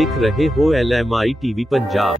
ਵੇਖ ਰਹੇ ਹੋ ਐਲਐਮਆਈ ਟੀਵੀ ਪੰਜਾਬ।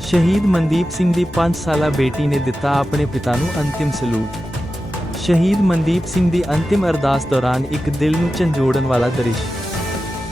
ਸ਼ਹੀਦ ਮਨਦੀਪ ਸਿੰਘ ਦੀ 5 ਸਾਲਾ ਬੇਟੀ ਨੇ ਦਿੱਤਾ ਆਪਣੇ ਪਿਤਾ ਨੂੰ ਅੰਤਿਮ ਸਲੂਟ। ਸ਼ਹੀਦ ਮਨਦੀਪ ਸਿੰਘ ਦੀ ਅੰਤਿਮ ਅਰਦਾਸ ਦੌਰਾਨ ਇੱਕ ਦਿਲ ਨੂੰ ਝੰਜੋੜਨ ਵਾਲਾ ਦ੍ਰਿਸ਼।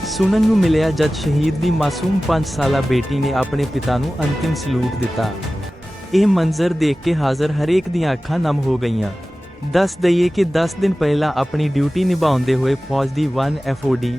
ਸੁਣਨ ਨੂੰ ਮਿਲਿਆ ਜਦ ਸ਼ਹੀਦ ਦੀ ਮਾਸੂਮ 5 ਸਾਲਾ ਬੇਟੀ ਨੇ ਆਪਣੇ ਪਿਤਾ ਨੂੰ ਅੰਤਿਮ ਸਲੂਟ ਦਿੱਤਾ। ਇਹ ਮੰਜ਼ਰ ਦੇਖ ਕੇ ਹਾਜ਼ਰ ਹਰੇਕ ਦੀਆਂ ਅੱਖਾਂ ਨਮ ਹੋ ਗਈਆਂ। ਦੱਸ ਦਈਏ ਕਿ 10 ਦਿਨ ਪਹਿਲਾਂ ਆਪਣੀ ਡਿਊਟੀ ਨਿਭਾਉਂਦੇ ਹੋਏ ਫੌਜ ਦੀ 1 ਐਫਓਡੀ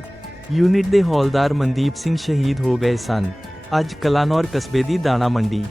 ਯੂਨਿਟ ਦੇ ਹੌਲਦਾਰ ਮਨਦੀਪ ਸਿੰਘ ਸ਼ਹੀਦ ਹੋ ਗਏ ਸਨ। ਅੱਜ ਕਲਾਨੌਰ ਕਸਬੇ ਦੀ ਦਾਣਾ ਮੰਡੀ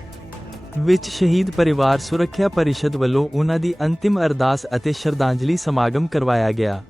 ਵਿੱਚ ਸ਼ਹੀਦ ਪਰਿਵਾਰ ਸੁਰੱਖਿਆ ਪਰਿਸ਼ਦ ਵੱਲੋਂ ਉਹਨਾਂ ਦੀ ਅੰਤਿਮ ਅਰਦਾਸ ਅਤੇ ਸ਼ਰਧਾਂਜਲੀ ਸਮਾਗਮ ਕਰਵਾਇਆ ਗਿਆ।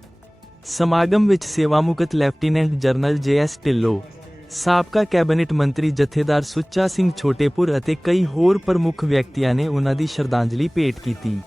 ਸਮਾਗਮ ਵਿੱਚ ਸੇਵਾਮੁਕਤ ਲੈਫਟੀਨੈਂਟ ਜਨਰਲ ਜੇਐਸ ਢਿੱਲੋਂ, ਸਾਬਕਾ ਕੈਬਨਿਟ ਮੰਤਰੀ ਜਥੇਦਾਰ ਸੁੱਚਾ ਸਿੰਘ ਛੋਟੇਪੁਰ ਅਤੇ ਕਈ ਹੋਰ ਪ੍ਰਮੁੱਖ ਵਿਅਕਤੀਆਂ ਨੇ ਉਹਨਾਂ ਦੀ ਸ਼ਰਧਾਂਜਲੀ ਭੇਟ ਕੀਤੀ।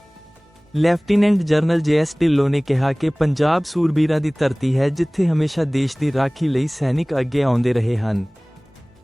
ਲੈਫਟੀਨੈਂਟ ਜਨਰਲ ਜੇਐਸ ਢਿੱਲੋਂ ਨੇ ਕਿਹਾ ਕਿ ਪੰਜਾਬ ਸੂਰਬੀਰਾਂ ਦੀ ਧਰਤੀ ਹੈ ਜਿੱਥੇ ਹਮੇਸ਼ਾ ਦੇਸ਼ ਦੀ ਰਾਖੀ ਲਈ ਸੈਨਿਕ ਅੱਗੇ ਆਉਂਦੇ ਰਹੇ ਹਨ।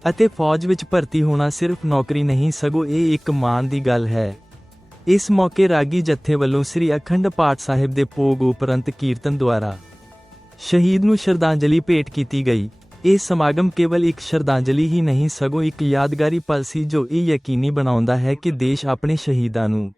ਅਤੇ ਫੌਜ ਵਿੱਚ ਭਰਤੀ ਹੋਣਾ ਸਿਰਫ ਨੌਕਰੀ ਨਹੀਂ, ਸਗੋਂ ਇਹ ਇੱਕ ਮਾਣ ਦੀ ਗੱਲ ਹੈ। ਇਸ ਮੌਕੇ ਰਾਗੀ ਜੱਥੇ ਵੱਲੋਂ ਸ੍ਰੀ ਅਖੰਡ ਪਾਠ ਸਾਹਿਬ ਦੇ ਭੋਗ ਉਪਰੰਤ ਕੀਰਤਨ ਦੁਆਰਾ ਸ਼ਹੀਦ ਨੂੰ ਸ਼ਰਧਾਂਜਲੀ ਭੇਟ ਕੀਤੀ ਗਈ। ਇਹ ਸਮਾਗਮ ਕੇਵਲ ਇੱਕ ਸ਼ਰਧਾਂਜਲੀ ਹੀ ਨਹੀਂ, ਸਗੋਂ ਇੱਕ ਯਾਦਗਾਰੀ ਪਲ ਸੀ ਜੋ ਇਹ ਯਕੀਨੀ ਬਣਾਉਂਦਾ ਹੈ ਕਿ ਦੇਸ਼ ਆਪਣੇ ਸ਼ਹੀਦਾਂ ਨੂੰ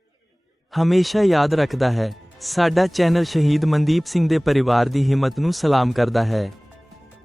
ਹਮੇਸ਼ਾ ਯਾਦ ਰੱਖਦਾ ਹੈ। ਸਾਡਾ ਚੈਨਲ ਸ਼ਹੀਦ ਮਨਦੀਪ ਸਿੰਘ ਦੇ ਪਰਿਵਾਰ ਦੀ ਹਿੰਮਤ ਨੂੰ ਸਲਾਮ ਕਰਦਾ ਹੈ।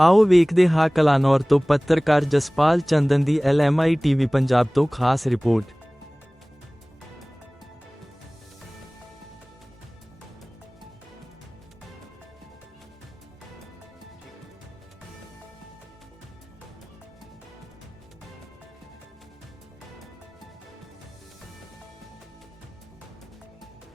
ਆਓ ਵੇਖਦੇ ਹਾਂ ਕਲਾਨੌਰ ਤੋਂ ਪੱਤਰਕਾਰ ਜਸਪਾਲ ਚੰਦਨ ਦੀ ਐਲਐਮਆਈ ਟੀਵੀ ਪੰਜਾਬ ਤੋਂ ਖਾਸ ਰਿਪੋਰਟ।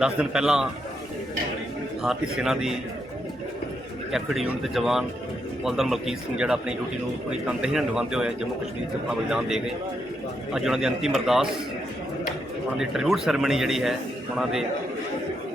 ਦਸ ਦਿਨ ਪਹਿਲਾਂ ਭਾਰਤੀ ਸੈਨਾ ਦੀ ਕੈਪਟਨ ਯੂਨਿਟ ਦੇ ਜਵਾਨ ਹੌਲਦਾਰ ਮਲਕੀਤ ਸਿੰਘ ਜਿਹੜਾ ਆਪਣੀ ਡਿਊਟੀ ਨੂੰ ਪੂਰੀ ਤਨਦੇਹੀ ਨਾਲ ਨਿਭਾਉਂਦੇ ਹੋਏ ਜੰਮੂ ਕਸ਼ਮੀਰ 'ਚ ਆਪਣਾ ਬਲੀਦਾਨ ਦੇ ਗਏ। ਅੱਜ ਉਹਨਾਂ ਦੀ ਅੰਤਿਮ ਅਰਦਾਸ, ਉਹਨਾਂ ਦੀ ਟ੍ਰਿਬਿਊਟ ਸੈਰੇਮਨੀ ਜਿਹੜੀ ਹੈ, ਉਹਨਾਂ ਦੇ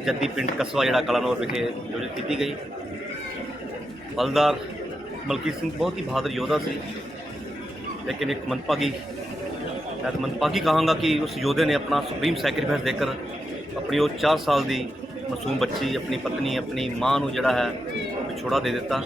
ਜੱਦੀ ਪਿੰਡ ਕਸਬਾ ਜਿਹੜਾ ਕਲਾਨੌਰ ਵਿਖੇ ਆਯੋਜਿਤ ਕੀਤੀ ਗਈ। ਹੌਲਦਾਰ ਮਲਕੀਤ ਸਿੰਘ ਬਹੁਤ ਹੀ ਬਹਾਦਰ ਯੋਧਾ ਸੀ, ਲੇਕਿਨ ਇੱਕ ਮੰਦਭਾਗੀ, ਮੈਂ ਤਾਂ ਮੰਦਭਾਗੀ ਕਹਾਂਗਾ ਕਿ ਉਸ ਯੋਧੇ ਨੇ ਆਪਣਾ ਸੁਪਰੀਮ ਸੈਕਰੀਫਾਈਸ ਦੇकर ਆਪਣੀ ਉਹ 4 ਸਾਲ ਦੀ ਮਾਸੂਮ ਬੱਚੀ ਆਪਣੀ ਪਤਨੀ ਆਪਣੀ ਮਾਂ ਨੂੰ ਜਿਹੜਾ ਹੈ ਉਹ ਵਿਛੋੜਾ ਦੇ ਦਿੱਤਾ।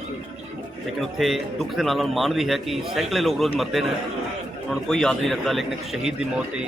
ਲੇਕਿਨ ਉੱਥੇ ਦੁੱਖ ਦੇ ਨਾਲ ਨਾਲ ਮਾਣ ਵੀ ਹੈ ਕਿ ਸੈਂਕੜੇ ਲੋਕ ਰੋਜ਼ ਮਰਦੇ ਨੇ। ਉਹਨਾਂ ਨੂੰ ਕੋਈ ਯਾਦ ਨਹੀਂ ਰੱਖਦਾ ਲੇਕਿਨ ਇੱਕ ਸ਼ਹੀਦ ਦੀ ਮੌਤ ਤੇ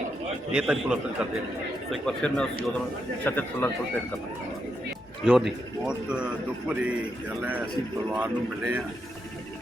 ਇਹ ਤੱਕ ਪੁਲਰਤਨ ਕਰਦੇ ਨੇ। ਸੋ ਇੱਕ ਵਾਰ ਫਿਰ ਮੈਂ ਉਸ ਯੋਧੇ ਨੂੰ ਸਤਿਤ ਸਲਾਮ ਤੋਂ ਭੇਟ ਕਰਦਾ ਯੋਧ। ਦੀ ਬਹੁਤ ਦੁੱਖ ਭਰੀ ਗੱਲ ਹੈ ਅਸੀਂ ਪਰਿਵਾਰ ਨੂੰ ਮਿਲੇ ਆ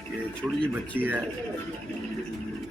ਕਿ ਛੋਟੀ ਜਿਹੀ ਬੱਚੀ ਹੈ।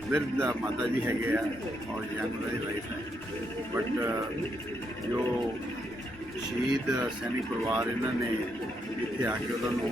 ਵਿਰਧ ਦਾ ਮਾਤਾ ਜੀ ਹੈਗੇ ਆ ਔਰ ਯੰਗ ਦੀ ਵਾਈਫ ਹੈ। ਬਟ ਜੋ ਸ਼ਹੀਦ ਸੈਨਿਕ ਪਰਿਵਾਰ ਇਹਨਾਂ ਨੇ ਇੱਥੇ ਆ ਕੇ ਉਹਨਾਂ ਨੂੰ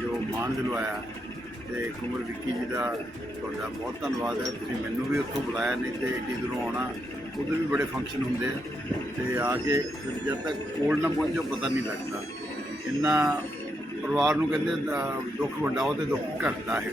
ਜੋ ਮਾਣ ਦਿਲਵਾਇਆ ਤੇ ਕੁਮਰ ਵਿੱਕੀ ਜੀ ਦਾ ਤੁਹਾਡਾ ਬਹੁਤ ਧੰਨਵਾਦ ਹੈ। ਤੁਸੀਂ ਮੈਨੂੰ ਵੀ ਉੱਥੋਂ ਬੁਲਾਇਆ, ਨਹੀਂ ਤੇ ਏਡੀ ਦੂਰੋਂ ਆਉਣਾ, ਉਧਰ ਵੀ ਬੜੇ ਫੰਕਸ਼ਨ ਹੁੰਦੇ ਆ। ਤੇ ਆ ਕੇ ਜਦ ਤੱਕ ਕੋਲ ਨਾ ਪਹੁੰਚੋ, ਪਤਾ ਨਹੀਂ ਲੱਗਦਾ। ਇੰਨਾ ਪਰਿਵਾਰ ਨੂੰ ਕਹਿੰਦੇ ਦੁੱਖ ਵੰਡਾਓ ਤੇ ਦੁੱਖ ਘਟਦਾ ਹੈ।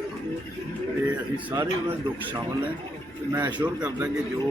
ਤੇ ਅਸੀਂ ਸਾਰੇ ਉਹਨਾਂ ਦੇ ਦੁੱਖ ਸ਼ਾਮਲ ਹੈ। ਤੇ ਮੈਂ ਅਸ਼ੋਰ ਕਰਦਾ ਕਿ ਜੋ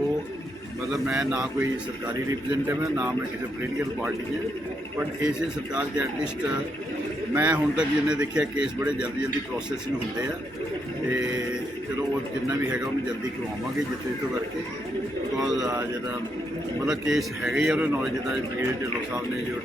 ਮਤਲਬ ਮੈਂ ਨਾ ਕੋਈ ਸਰਕਾਰੀ ਰਿਪਰੈਜ਼ੈਂਟੇਟਿਵ ਹਾਂ, ਨਾ ਮੈਂ ਕਿਸੇ ਪੋਲੀਟੀਕਲ ਪਾਰਟੀ 'ਚ ਬਟ ਇਸੇ ਸਰਕਾਰ 'ਚ ਐਟਲੀਸਟ ਮੈਂ ਹੁਣ ਤੱਕ ਜਿੰਨੇ ਦੇਖਿਆ ਕੇਸ ਬੜੇ ਜਲਦੀ ਜਲਦੀ ਪ੍ਰੋਸੈਸਿੰਗ ਹੁੰਦੇ ਆ। ਤੇ ਚਲੋ ਉਹ ਜਿੰਨਾ ਵੀ ਹੈਗਾ ਉਹਨੂੰ ਜਲਦੀ ਕਰਵਾਵਾਂਗੇ ਜਿੱਥੇ ਜਿੱਥੋਂ ਕਰਕੇ। ਬਿਕੋਜ਼ ਜਿਹੜਾ ਮਤਲਬ ਕੇਸ ਹੈਗਾ ਹੀ ਆ, ਉਹਦੇ ਨੌਲੇਜ ਦਾ ਬ੍ਰਿਗੇਡ ਢਿੱਲੋਂ ਸਾਹਿਬ ਨੇ ਜੋ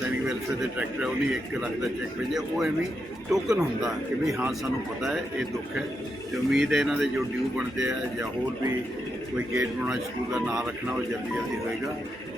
ਸੈਨਿਕ ਵੈਲਫੇਅਰ ਦੇ ਡਾਇਰੈਕਟਰ ਉਹਨੇ 1 ਲੱਖ ਦਾ ਚੈੱਕ ਭੇਜਿਆ। ਉਹ ਐਵੇਂ ਟੋਕਨ ਹੁੰਦਾ ਕਿ ਵੀ ਹਾਂ, ਸਾਨੂੰ ਪਤਾ ਹੈ, ਇਹ ਦੁੱਖ ਹੈ। ਤੇ ਉਮੀਦ ਹੈ ਇਹਨਾਂ ਦੇ ਜੋ ਡਿਊ ਬਣਦੇ ਆ ਜਾਂ ਹੋਰ ਵੀ ਕੋਈ ਗੇਟ ਬਣਾਉਣਾ ਸਕੂਲ ਦਾ ਨਾਮ ਰੱਖਣਾ ਉਹ ਜਲਦੀ ਜਲਦੀ ਹੋਏਗਾ।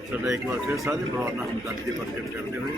ਸਾਡਾ ਇੱਕ ਵਾਰ ਫਿਰ ਸਾਰੇ ਪਰਿਵਾਰ ਨਾਲ ਹਮਦਰਦੀ ਪ੍ਰਗਟ ਕਰਦੇ ਹੋਏ।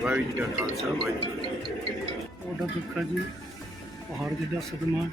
ਵਾਹਿਗੁਰੂ ਜੀ ਕਾ ਖਾਲਸਾ, ਵਾਹਿਗੁਰੂ ਜੀ ਉਹਦਾ ਦੁੱਖ ਹੈ ਜੀ, ਪਹਾੜ ਜਿੱਡਾ ਸਦਮਾ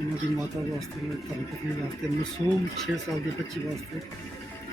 ਉਹਨਾਂ ਦੀ ਮਾਤਾ ਵਾਸਤੇ ਮੇਰੇ ਧਰਮ ਪਤਨੀ ਵਾਸਤੇ ਮਾਸੂਮ 6 ਸਾਲ ਦੇ ਬੱਚੀ ਵਾਸਤੇ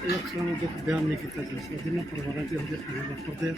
ਇਹ ਅਕਸਰਾਂ ਦਾ ਦੁੱਖ ਬਿਆਨ ਨਹੀਂ ਕੀਤਾ ਜਾ ਸਕਦਾ। ਜਿਨ੍ਹਾਂ ਪਰਿਵਾਰਾਂ 'ਚ ਇਹੋ ਜਿਹੇ ਹਾਲਾਤ ਵਾਪਰਦੇ ਆ,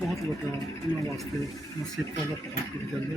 ਬਹੁਤ ਵੱਡਾ ਉਹਨਾਂ ਵਾਸਤੇ ਮੁਸੀਬਤਾਂ ਦਾ ਪਹਾੜ ਟੁੱਟ ਜਾਂਦੇ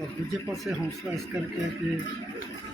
ਔਰ ਦੂਜੇ ਪਾਸੇ ਹੌਸਲਾ ਇਸ ਕਰਕੇ ਹੈ ਕਿ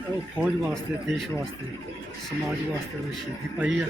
ਉਹ ਫੌਜ ਵਾਸਤੇ, ਦੇਸ਼ ਵਾਸਤੇ, ਸਮਾਜ ਵਾਸਤੇ ਉਹਨੇ ਸ਼ਹੀਦੀ ਪਾਈ ਹੈ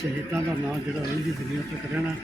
ਸ਼ਹੀਦਾਂ ਦਾ ਨਾਂ ਜਿਹੜਾ ਰਹਿੰਦੀ ਦੁਨੀਆ ਤੱਕ ਰਹਿਣਾ।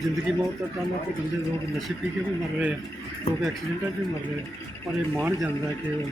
ਜ਼ਿੰਦਗੀ ਮੌਤ ਦਾ ਕੰਮ ਆ ਕਿ ਬੰਦੇ ਲੋਕ ਨਸ਼ੇ ਪੀ ਕੇ ਵੀ ਮਰ ਰਹੇ ਆ। ਲੋਕ ਐਕਸੀਡੈਂਟਾਂ 'ਚ ਵੀ ਮਰ ਰਹੇ ਆ। ਪਰ ਇਹ ਮਾਣ ਜਾਂਦਾ ਕਿ ਉਹ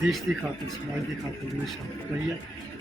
ਦੇਸ਼ ਦੀ ਖਾਤਰ, ਸਮਾਜ ਦੀ ਖਾਤਰ ਉਹਨੇ ਸ਼ਹਾਦਤ ਪਾਈ ਹੈ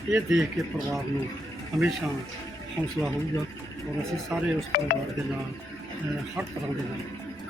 ਇਹ ਦੇਖ ਕੇ ਪਰਿਵਾਰ ਨੂੰ ਹਮੇਸ਼ਾ ਹੌਸਲਾ ਹੋਊਗਾ ਔਰ ਅਸੀਂ ਸਾਰੇ ਉਸ ਪਰਿਵਾਰ ਦੇ ਨਾਲ ਹਰ ਤਰ੍ਹਾਂ ਦੇ ਨਾਲ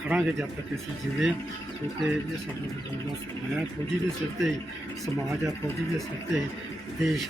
ਖੜਾਂਗੇ ਜਦ ਤੱਕ ਅਸੀਂ ਜਿਵੇਂ ਹਾਂ, ਕਿਉਂਕਿ ਇਹ ਸਾਡਾ ਬਜ਼ੁਰਗਾਂ ਸਮਾਜ ਹੈ। ਫੌਜੀ ਦੇ ਸਿਰ ਤੇ ਹੀ ਸਮਾਜ ਆ ਫੌਜੀ ਦੇ ਸਿਰ ਤੇ ਹੀ ਦੇਸ਼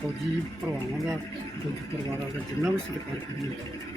ਫੌਜੀ ਭਰਾਵਾਂ ਦਾ ਫੌਜੀ ਪਰਿਵਾਰਾਂ ਦਾ ਜਿੰਨਾ ਵੀ ਸਤਿਕਾਰ ਕਰੀਏ।